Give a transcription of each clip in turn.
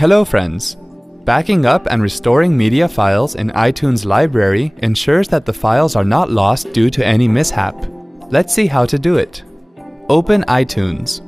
Hello friends! Backing up and restoring media files in iTunes Library ensures that the files are not lost due to any mishap. Let's see how to do it. Open iTunes.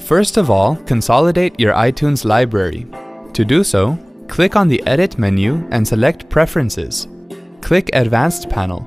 First of all, consolidate your iTunes library. To do so, click on the Edit menu and select Preferences. Click Advanced panel.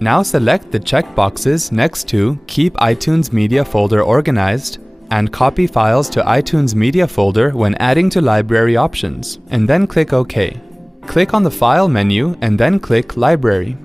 Now select the checkboxes next to Keep iTunes Media folder organized and copy files to iTunes Media folder when adding to library options, and then click OK. Click on the File menu and then click Library.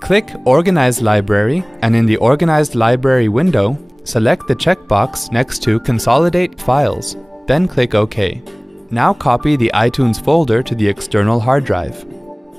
Click Organize Library and in the Organized Library window, select the checkbox next to Consolidate Files, then click OK. Now copy the iTunes folder to the external hard drive.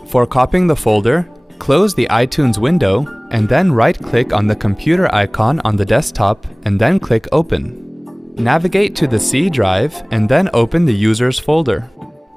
For copying the folder, close the iTunes window and then right-click on the computer icon on the desktop and then click Open. Navigate to the C drive and then open the user's folder.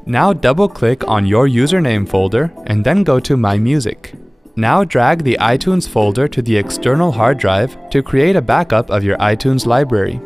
Now double-click on your username folder and then go to My Music. Now drag the iTunes folder to the external hard drive to create a backup of your iTunes library.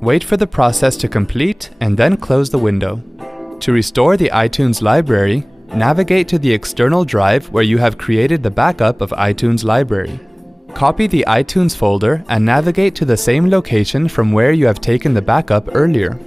Wait for the process to complete and then close the window. To restore the iTunes library, navigate to the external drive where you have created the backup of iTunes library. Copy the iTunes folder and navigate to the same location from where you have taken the backup earlier.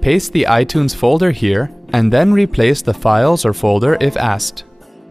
Paste the iTunes folder here and then replace the files or folder if asked.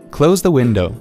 Close the window.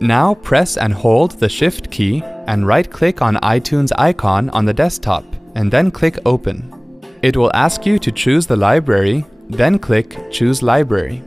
Now press and hold the Shift key and right-click on iTunes icon on the desktop and then click Open. It will ask you to choose the library, then click Choose Library.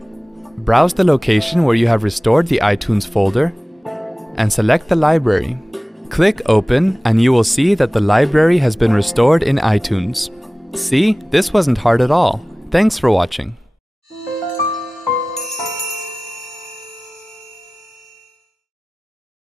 Browse the location where you have restored the iTunes folder and select the library. Click Open and you will see that the library has been restored in iTunes. See, this wasn't hard at all. Thanks for watching.